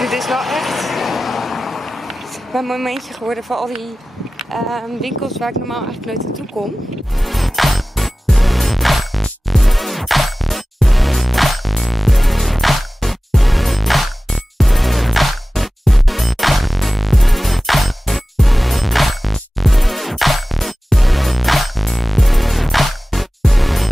Dit is wel echt mijn momentje geworden voor al die ehm, winkels waar ik normaal eigenlijk nooit naartoe kom.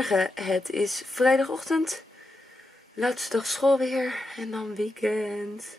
Goedemorgen, het is vrijdagochtend. Laatste dag school weer en dan weekend.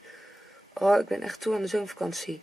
Oh, ik ben echt toe aan de zomervakantie.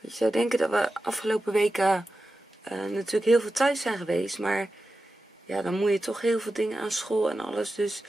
Je zou denken dat we afgelopen weken uh, natuurlijk heel veel thuis zijn geweest. Maar ja, dan moet je toch heel veel dingen aan school en alles. Dus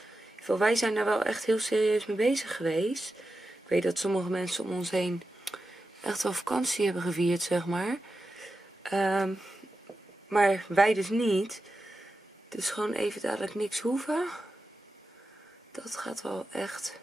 wij zijn daar wel echt heel serieus mee bezig geweest. Ik weet dat sommige mensen om ons heen echt wel vakantie hebben gevierd, zeg maar. Um, maar wij dus niet. Dus gewoon even dadelijk niks hoeven. Dat gaat wel echt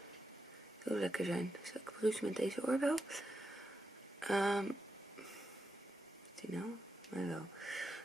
heel lekker zijn. Dus ik bruis met deze oorbel. Um, die nou? Maar wel.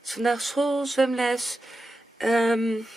Dus vandaag school, zwemles. Um,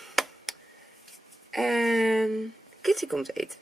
en Kitty komt eten.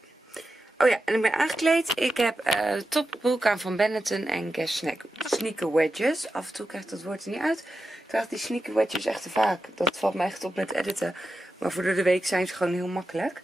Oh ja, en ik ben aangekleed. Ik heb uh, topbroek aan van Benetton en Guess Snack sneaker wedges. Af en toe krijgt dat woord er niet uit. Ik draag die sneaker wedges echt te vaak. Dat valt mij echt op met editen. Maar voor de week zijn ze gewoon heel makkelijk.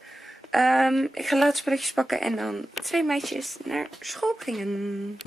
Um, ik ga later spulletjes pakken en dan twee meisjes naar school brengen.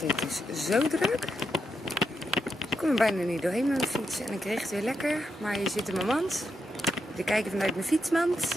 Het is zo druk. Ik kom er bijna niet doorheen met mijn fiets. En ik richt weer lekker. Maar je zit in mijn mand. We kijken vanuit mijn fietsmand.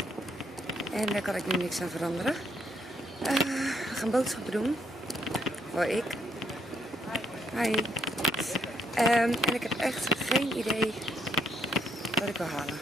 En daar kan ik nu niks aan veranderen. Uh, we gaan boodschappen doen. Voor ik. Hi. Um, en ik heb echt geen idee wat ik wil halen.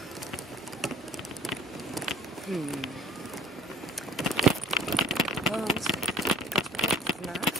Hmm. Want ik had spaghetti vandaag.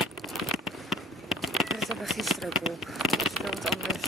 Dat hebben we gisteren ook op. Dus wel wat anders.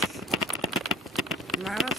Maar.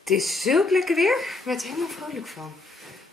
Het is zulk lekker weer. Ik ben helemaal vrolijk van.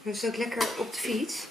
Ik ben ook lekker op de fiets.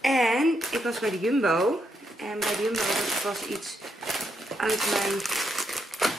En ik was bij de Jumbo. En bij de Jumbo was, iets uit mijn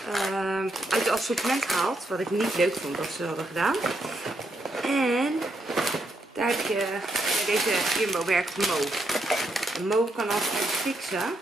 uh, uit het assortiment gehaald. Wat ik niet leuk vond dat ze hadden gedaan. En daar heb je deze Jumbo werkt Mo. En Mo kan altijd fixen.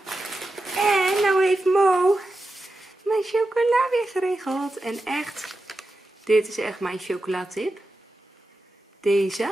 En nou heeft Mo mijn chocola weer geregeld. En echt, dit is echt mijn chocolatip. Deze.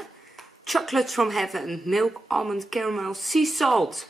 Chocolate from Heaven. Milk Almond Caramel Sea Salt.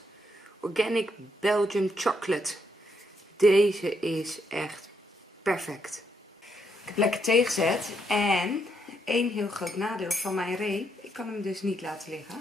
Organic Belgian Chocolate. Deze is echt perfect. Ik heb lekker thee gezet. En één heel groot nadeel van mijn reep. Ik kan hem dus niet laten liggen.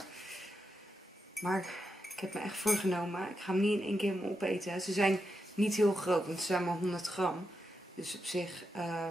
Maar ik heb me echt voorgenomen. Ik ga hem niet in één keer opeten. Ze zijn niet heel groot, want ze zijn maar 100 gram. Dus op zich uh,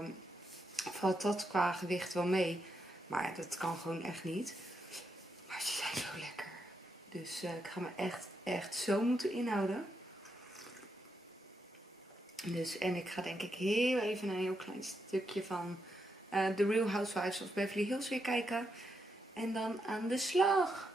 valt dat qua gewicht wel mee. Maar dat kan gewoon echt niet. Maar ze zijn zo lekker. Dus uh, ik ga me echt, echt zo moeten inhouden. Dus, en ik ga denk ik heel even naar een heel klein stukje van uh, The Real Housewives of Beverly Hills weer kijken. En dan aan de slag.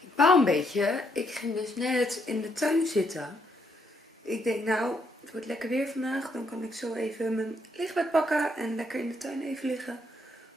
Ik baal een beetje. Ik ging dus net in de tuin zitten. Ik denk nou, het wordt lekker weer vandaag. Dan kan ik zo even mijn lichtbed pakken en lekker in de tuin even liggen.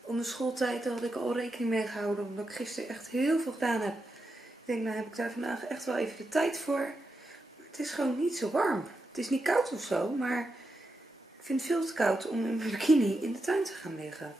Om de schooltijd had ik al rekening mee gehouden. Omdat ik gisteren echt heel veel gedaan heb. Ik denk nou heb ik daar vandaag echt wel even de tijd voor. Het is gewoon niet zo warm. Het is niet koud of zo, maar ik vind het veel te koud om in mijn bikini in de tuin te gaan liggen.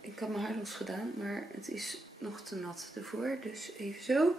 Ik had mijn haar los gedaan, maar het is nog te nat ervoor. Dus even zo.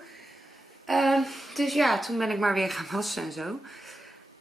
Uh, dus ja, toen ben ik maar weer gaan wassen en zo.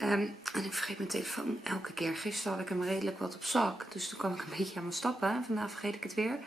Um, en ik vergeet mijn telefoon elke keer. Gisteren had ik hem redelijk wat op zak. Dus toen kwam ik een beetje aan mijn stappen. Vandaag vergeet ik het weer.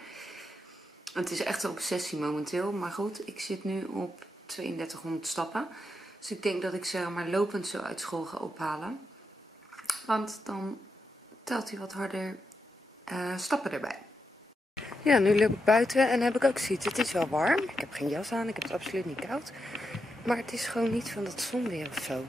Het is echt een obsessie momenteel. Maar goed, ik zit nu op 3200 stappen. Dus ik denk dat ik ze maar lopend zo uit school ga ophalen. Want dan telt hij wat harder uh, stappen erbij. Ja, nu loop ik buiten en heb ik ook ziet. Het is wel warm. Ik heb geen jas aan. Ik heb het absoluut niet koud. Maar het is gewoon niet van dat zonweer of zo.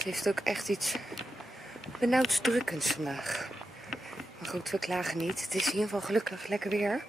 Het heeft ook echt iets benauwd drukkends vandaag. Maar goed, we klagen niet. Het is in ieder geval gelukkig lekker weer.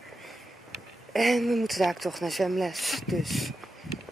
En we moeten daar toch naar zwemles. Dus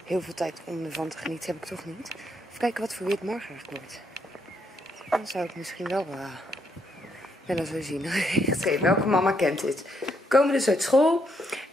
heel veel tijd om ervan te genieten heb ik toch niet. Even kijken wat voor weer het morgen eigenlijk wordt. Dan zou ik misschien wel uh, willen zo zien. Welke mama kent dit? We komen dus uit school.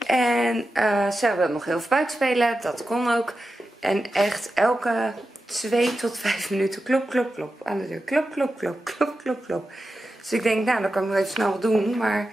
En uh, ze hebben nog heel veel buiten spelen. Dat kon ook. En echt elke twee tot vijf minuten klop, klop, klop. Aan de deur. Klop, klop, klop, klop, klop, klop. Dus ik denk, nou, dat kan ik nog even snel doen. Maar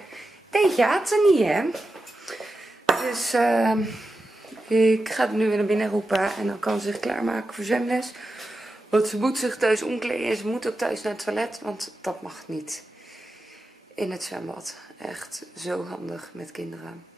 deze gaat ze niet, hè. Dus uh, ik ga het nu weer naar binnen roepen. En dan kan ze zich klaarmaken voor zwemles. Want ze moet zich thuis omkleden. En ze moet ook thuis naar het toilet. Want dat mag niet in het zwembad. Echt zo handig met kinderen.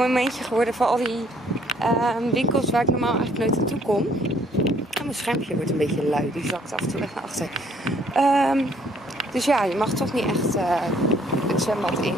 Momentje geworden voor al die uh, winkels waar ik normaal eigenlijk nooit naartoe kom. En mijn schermpje wordt een beetje lui, die zakt af en toe naar achter. Um, dus ja, je mag toch niet echt uh, het zwembad in.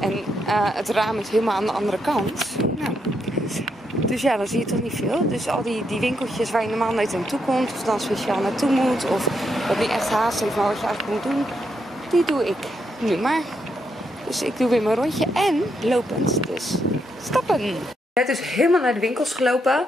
En uh, het raam is helemaal aan de andere kant. Nou, dus ja, dan zie je toch niet veel. Dus al die, die winkeltjes waar je normaal nooit naartoe komt, of dan speciaal naartoe moet, of wat niet echt haast heeft, maar wat je eigenlijk moet doen, die doe ik nu maar. Dus ik doe weer mijn rondje en lopend. Dus stappen. Ben dus helemaal naar de winkels gelopen.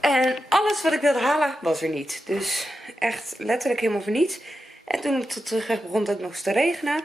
En alles wat ik wilde halen was er niet. Dus echt letterlijk helemaal voor niets. En toen ik terug begon het nog eens te regenen.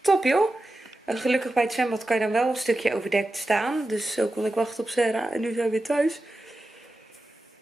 Top joh. Gelukkig bij het zwembad kan je dan wel een stukje overdekt staan. Dus ook kon ik wachten op Sarah. En nu zijn we weer thuis.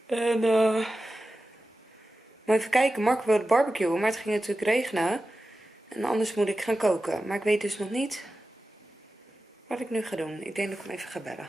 En uh, maar even kijken. Mark wilde barbecuen. Maar het ging natuurlijk regenen. En anders moet ik gaan koken. Maar ik weet dus nog niet wat ik nu ga doen. Ik denk dat ik hem even ga bellen.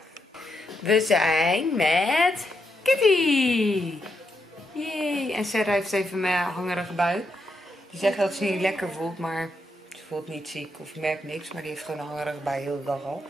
We zijn met Kitty. Yay. En Sarah heeft even mijn hangerige bui. Die zegt dat ze niet lekker voelt, maar ze voelt niet ziek of merkt niks. Maar die heeft gewoon een hangerige bui heel de dag al.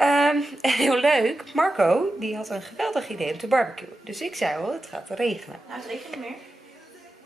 Um, en heel leuk, Marco, die had een geweldig idee om te barbecuen. Dus ik zei al, het gaat regenen. Nou, het regent niet meer.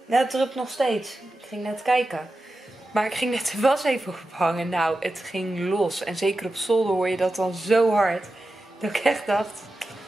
Nou, het drupt nog steeds. Ik ging net kijken. Maar ik ging net de was even ophangen. Nou, het ging los. En zeker op zolder hoor je dat dan zo hard. Dat ik echt dacht...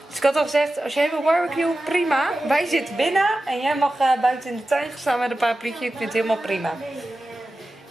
Dus ik had al gezegd, als jij wil barbecue, prima. Wij zitten binnen en jij mag uh, buiten in de tuin gaan staan met een parapluutje. Ik vind het helemaal prima.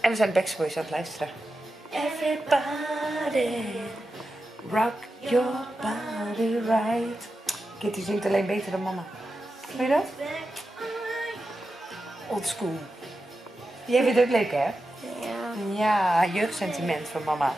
En we zijn Backstreet Boys aan het luisteren. Everybody, rock your body right. Kitty zingt alleen beter dan mama. Weet je dat? Old school. Jij vindt het ook leuk, hè? Ja. Ja, jeugdsentiment van mama.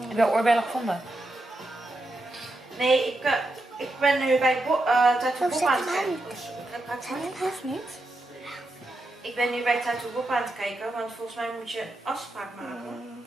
Heb je wel oorbellen gevonden? Nee, ik, uh, ik ben nu bij Bo uh, voor Bob aan het kijken. Hoeft niet. Ik ben nu bij voor Bob aan het kijken, want volgens mij moet je afspraak maken.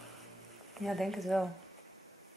Ja, denk het wel.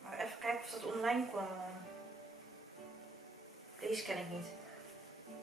Maar even kijken of dat online kwam. Deze ken ik niet.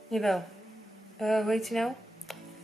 Jawel. Uh, hoe heet hij nou?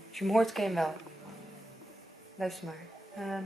Als je hem hoort, ken je hem wel. Luister maar. Uh,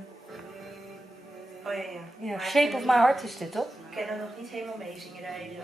oh ja, ja. Shape of My Heart is dit, toch? Ik ken hem nog niet helemaal mee zingen. Ja.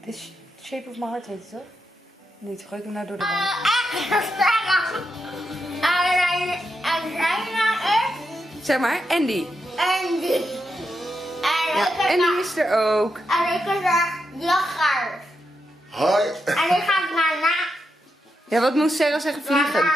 Dit is Shape of My Heart heet het, toch? Niet, gooi ik hem nou door de wand. Zeg maar, Andy. Andy. Ja, Andy is er ook. En ik zeg jogger. Hoi, En ik ga banaan, Ja, wat moest Sarah zeggen? Vliegen.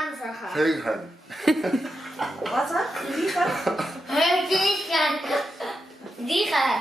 vliegen. Wat dan? Vliegen? Vliegen. Vliegen.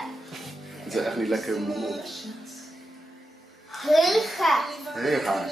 Het is echt niet lekker in mijn mond. Vliegen. Vliegen.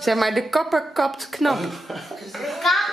Zeg maar, de kapper kapt knap.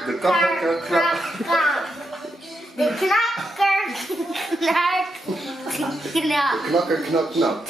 De kapper knap. De knakker knap. Knap. Knakker, knap, knap.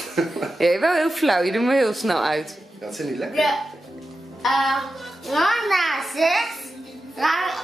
Ja, wel heel flauw. Je doet me heel snel uit. Dat is niet lekker. De uh, Mama zegt.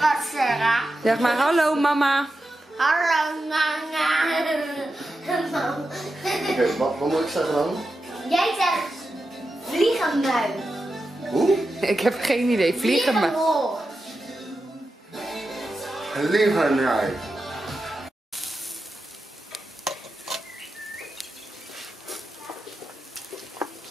Laat wat zeggen. Zeg maar, hallo mama. Hallo mama. Oké, wat, wat moet ik zeggen dan? Jij zegt vliegenbui. Hoe? Ik heb geen idee. Vliegen maar. Vliegenbol. Vliegen, ja.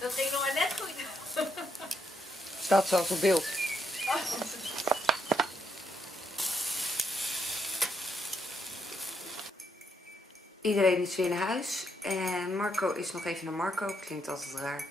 Dat ging nog maar net goed. Staat zelfs op beeld. Iedereen is weer naar huis. En Marco is nog even naar Marco. Klinkt altijd raar.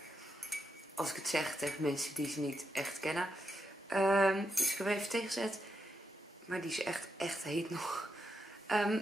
Als ik het zeg tegen mensen die ze niet echt kennen. Ehm, dus ik heb even tegenzet. Maar die is echt, echt heet nog. Ehm,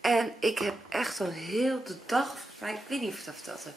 en ik heb echt al heel de dag, ik weet niet of dat verteld heb.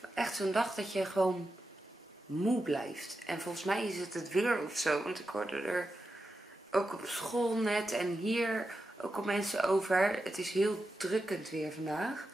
Maar echt zo'n dag dat je gewoon moe blijft. En volgens mij is het het weer of zo. Want ik hoorde er ook op school net en hier ook al mensen over. Het is heel drukkend weer vandaag.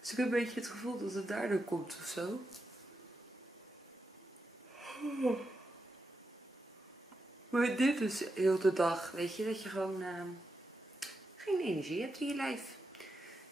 Dus ik heb een beetje het gevoel dat het daardoor komt of zo. Maar dit is heel de dag, weet je, dat je gewoon ehm, geen energie hebt in je lijf.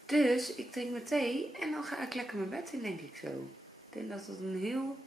Dus ik drink mijn thee en dan ga ik lekker mijn bed in, denk ik zo. Ik denk dat het een heel,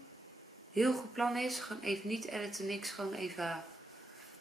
heel goed plan is. Gewoon even niet editen, niks. Gewoon even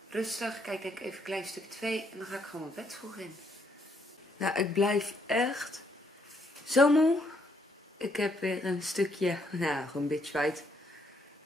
rustig. Kijk, denk even een klein stuk twee en dan ga ik gewoon mijn bed vroeg in. Nou, ik blijf echt zo moe. Ik heb weer een stukje, nou, gewoon bitch fight,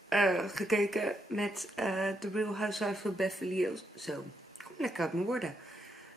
eh, gekeken met eh The Real Housewives of Beverly Hills. Zo, kom lekker uit mijn woorden.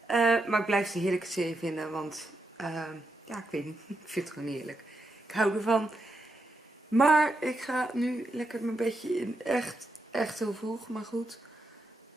Eh, maar ik blijf een heerlijke serie vinden, want ja, ik weet niet, ik vind het gewoon heerlijk. Ik hou ervan. Maar ik ga nu lekker mijn bedje in. Echt, echt heel vroeg, maar goed.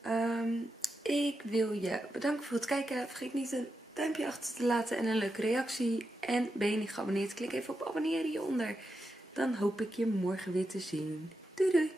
Ehm, ik wil je bedanken voor het kijken. Vergeet niet een duimpje achter te laten en een leuke reactie. En ben je niet geabonneerd, klik even op abonneren hieronder. Dan hoop ik je morgen weer te zien. Doei doei!